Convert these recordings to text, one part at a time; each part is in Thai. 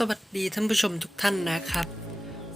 สวัสดีท่านผู้ชมทุกท่านนะครับ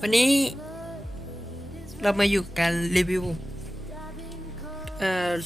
วันนี้เรามาอยู่กันรีวิว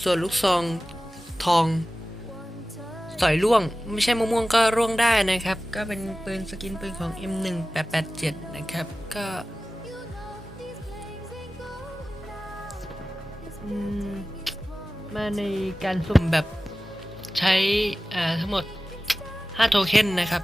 ส่วนลูกซองทองสอยล่วง ไม่ใช่มะม่วงก็ร่วงได้นะครับ ก็เป็นปืนสกินปืนของ M1887 นะครับ ก็มาในการสุ่มแบบใช้ทั้งหมด 5 โทเค็นนะครับ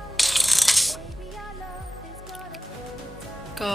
ก็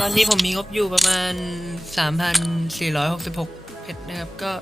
ตอนนี้ผมมีงบอยู่ประมาณ 3,466เพชรนะครับก็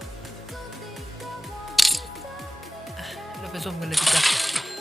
เราไปสุ่มกันเลยดีกว่า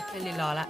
ไม่รีรอละ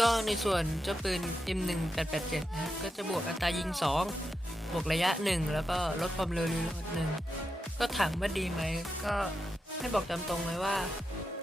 ก็ในส่วนเจ้าปืน M1887 นะครับก็จะบวกอัตรายิง 2 บวกระยะ 1 แล้วก็ลดความเร็วรีโหลดหนึ่งก็ถามว่าดีไหมก็ ให้บอกตามตรงเลยว่า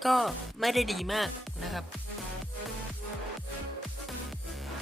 ก็ไม่ได้ดีมากนะครับ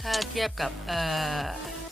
ถ้าเทียบกับ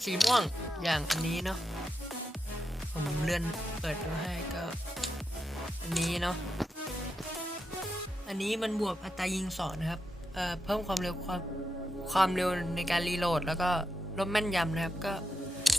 สีม่วงอย่างอันนี้เนาะผมเลื่อนเปิดดูให้ก็ อันนี้เนาะอันนี้มันบวกอัตรายิงสอนะครับเเพิ่มความเร็วความความเร็วในการรีโหลด แล้วก็ลดแม่นยำนะครับ ก็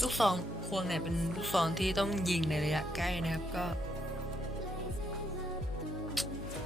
ลูกซองควงเนี่ยเป็นลูกซองที่ต้องยิงในระยะใกล้นะครับ ก็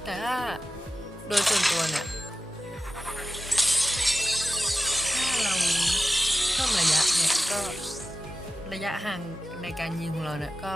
แต่ถ้าโดยส่วนตัวเนี่ย ถ้าเราเพิ่มระยะเนี่ยก็ระยะห่างในการยิงของเราเนี่ยก็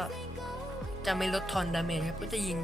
จะไม่ลดทอนดาเมจครับก็จะยิง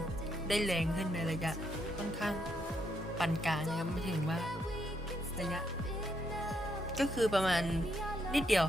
ได้แรงขึ้นในระยะค่อนข้างปานกลางนะครับไม่ถึงว่าระยะ ก็คือประมาณนิดเดียว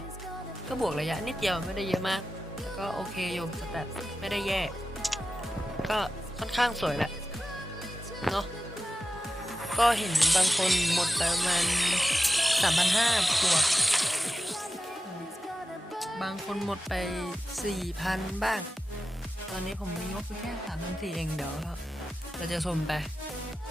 ก็บวกระยะนิดเดียวไม่ได้เยอะมาก แล้วก็โอเคอยู่สแตทไม่ได้แย่ ก็ค่อนข้างสวยแหละ เนาะก็เห็นบางคนหมดไปประมาณสามพันห้าบวกอืมบางคนหมดไปสี่พันบ้าง ตอนนี้ผมมีงบเพียงแค่สามพันสี่เองเดี๋ยวเราจะส่มไป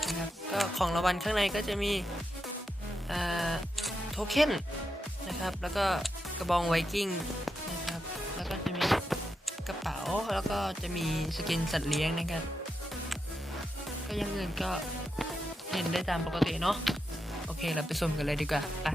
นะครับก็ของรางวัลข้างในก็จะมีโทเค็นนะครับ แล้วก็กระบองไวกิ้งนะครับ แล้วก็จะมีกระเป๋า แล้วก็จะมีสกินสัตว์เลี้ยงนะครับ ก็อยังเงินก็เห็นได้ตามปกติเนาะโอเคเราไปสุ่มกันเลยดีกว่าไป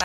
ไป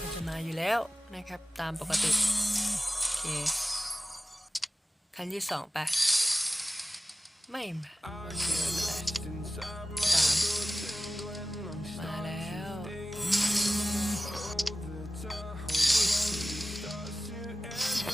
มันจะมาอยู่แล้วนะครับตามปกติโอเคคันที่สองไปไม่มาโอเคไม่เป็นไรสามมาแล้ว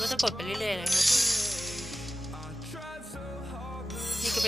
ก็จะกดไปเรื่อยๆนะครับ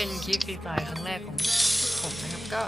เป็นคลิปฟรีไฟล์ครั้งแรกของผมนะครับ ก็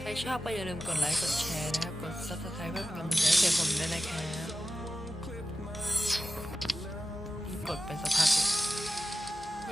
ใครชอบก็อย่าลืมกดไลค์ กดแชร์นะครับ กด subscribe เพื่อเป็นกำลังใจให้ผมด้วยนะครับกดไปสักพัก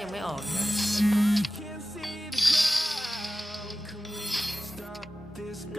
ยังไม่ออกเลย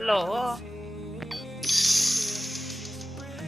โหล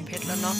เพชรแล้วเนาะ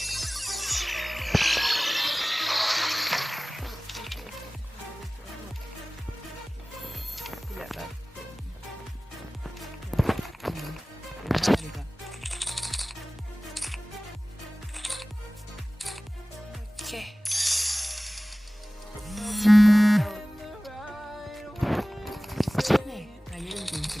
นี่อายุจริง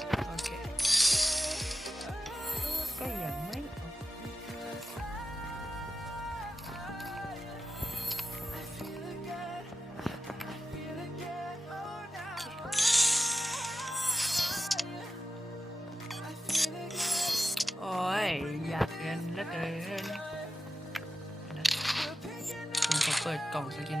ปิดกล่องสกิน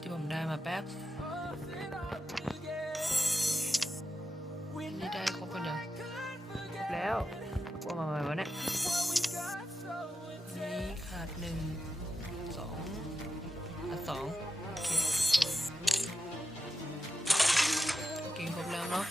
ที่ผมได้มาแป๊บนี่ได้ครบกันยังครบแล้วว่ามาใหม่วะเนี่ยนี่ขาดหนึ่งสองขาดสองโอเคกินครบแล้วเนาะ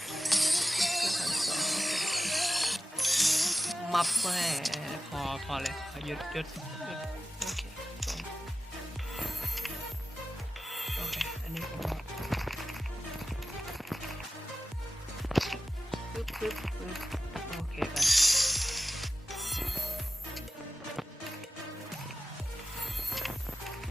ก็ขาดสองมับแม่พอพอเลยพอหยุดหยุดหยุดโอเค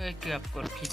เอ้ยเกือบกดผิด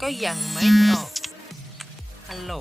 ก็ยังไม่ออก ฮัลโหล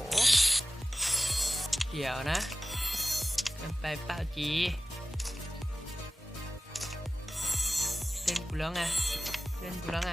เดี๋ยวนะมันไปเปล่าจีเล่นกูแล้วไงเล่นกูแล้วไง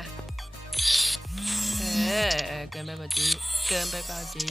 เออเออเกินไปเปล่าจีเกินไปเปล่าจี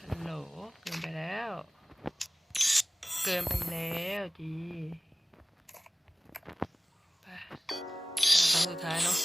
ฮัลโหลเกินไปแล้ว เกินไปแล้วจี สุดท้ายเนาะ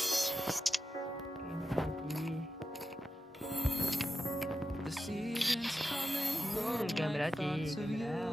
เกินไปแล้วจีอืมเกินไปแล้วจีเกินไปแล้ว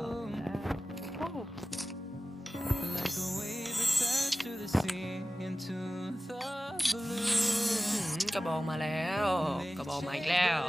โอ้โห Like a wave returns to the sea into the blue. อื้อหือกระบองมาแล้ว กระบองมาอีกแล้ว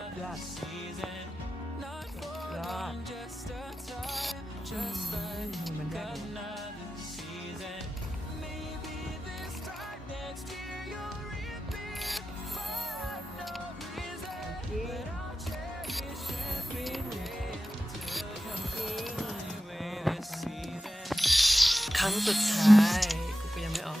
รั้งสุดท้าย กูก็ยังไม่ออก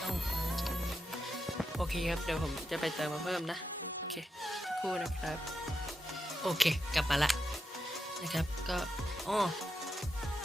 เอาไป โอเคครับ เดี๋ยวผมจะไปเติมมาเพิ่มนะ โอเคคู่นะครับ โอเค กลับมาละนะครับ ก็อ๋อ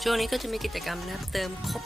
ช่วงนี้ก็จะมีกิจกรรมนะครับ เติมครบ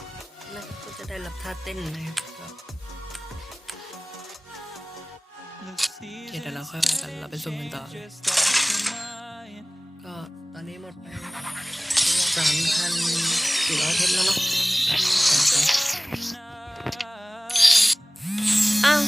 นะก็จะได้รับท่าเต้นนะครับโอเคเดี๋ยวเราค่อยว่ากันเราไปซุ่มกันต่อ อนนี้หมดไปสามพันสี่ร้อยเพชรแล้วเนาะอ้าว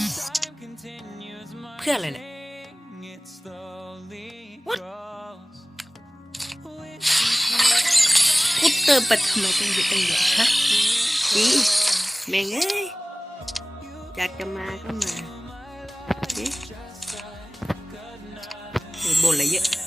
เพื่ออะไรเนี่ย it slowly What? กูเติมไปทำไมตั้งเยอะตั้งเยอะฮะดีแม่งเอ้ยอยากจะมาก็มาดิเฮ้ยบ่นอะไรเยอะ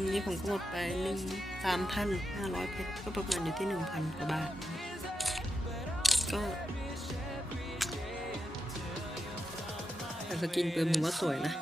มนี้ผมก็หมดไปหนึ่งสามพันห้าร้อยเพชรก็ประมาณอยู่ที่หนึ่งพันกว่าบาท ก็แต่สกินปืนผมว่าสวยนะ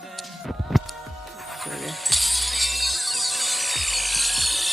สวยเลย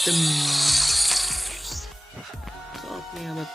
ตึมก็ออกแนวแบบ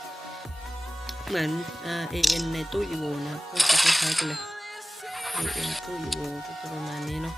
เหมือนเอ่า AN ในตู้อีโวนะครับก็จะคล้ายๆกันเลย AN ตู้อีโวก็จะประมาณนี้เนาะ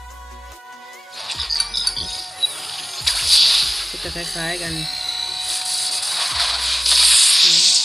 จะคล้ายๆกัน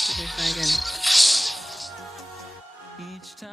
จะคล้ายๆกัน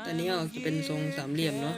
แต่นี้ออกจะเป็นทรงสามเหลี่ยมเนาะ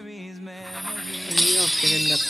อันนี้ออกจะเป็นแบบ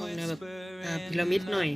ออกแนวแบบอ่าพีระมิดหน่อย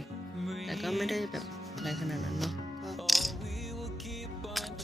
แต่ก็ไม่ได้แบบอะไรขนาดนั้นเนาะ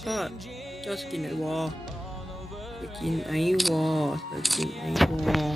ก็เจ้าสกินไอวอลสกินไอวอลสกินไอวอล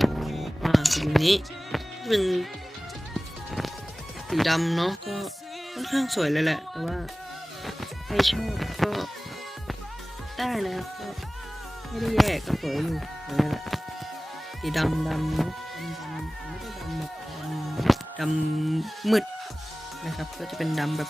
อ่าสีนี้ เป็นสีดำเนาะก็ค่อนข้างสวยเลยแหละ แต่ว่าใครชอบก็ได้นะครับก็ไม่ได้แย่ก็สวยอยู่สวยเลยแหละสีดำดำเนาะดำดำไม่ได้ดำแบบดำดำมืดนะครับ ก็จะเป็นดำแบบ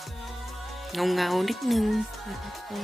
เงาเงาๆนิดนึงนะครับก็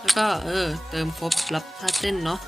แล้วก็เออ เติมครบรับท่าเต้นเนาะ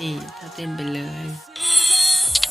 นี่ท่าเต้นไปเลย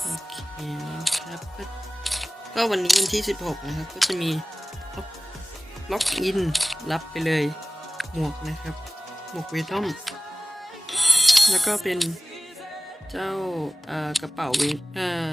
โอเคนะครับ ก็วันนี้วันที่ 16 นะครับ ก็จะมีล็อกล็อกอินรับไปเลย หมวกนะครับ หมวกเวทอมแล้วก็เป็นเจ้าเอ่อกระเป๋าเวเอ่อ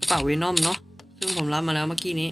กระเป๋าเวนอมเนาะซึ่งผมรับมาแล้วเมื่อกี้นี้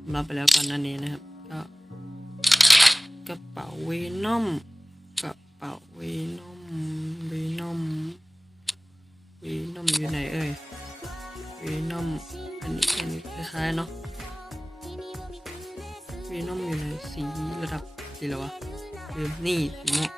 ผมรับไปแล้วก่อนหน้านี้นะครับก็กระเป๋าเวนอมกระเป๋าเวนอม วนอมเวนอมอยู่ไหนเอ่ยเวนอมอันนี้อันนี้คล้ายๆเนาะเวนอมอยู่ไหนสีระดับสีอะไรวะลืมนี่สีม่วง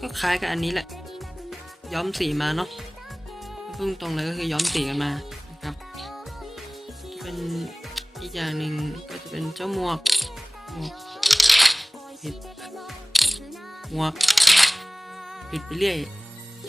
ก็ก็คล้ายกับอันนี้แหละ ย้อมสีมาเนาะพุ่งตรงเลยก็คือย้อมสีกันมานะครับจะเป็นอีกอย่างหนึ่งก็จะเป็นเจ้าหมวกหมวก หมวกผิดไปเรื่อย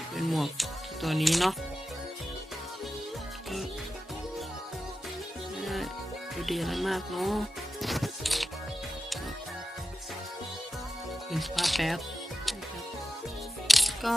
เป็นหมวกตัวนี้เนาะไม่ได้ดูดีอะไรมากเนาะถึงสภาพแป๊บบก็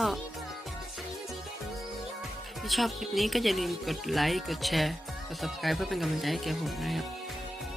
ถ้าชอบคลิปนี้ก็อย่าลืมกดไลค์ กดแชร์ กด subscribe เพื่อเป็นกำลังใจให้แก่ผมนะครับ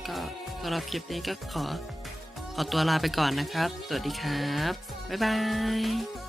ก็สำหรับคลิปนี้ก็ขอ ขอตัวลาไปก่อนนะครับ สวัสดีครับ บ๊ายบาย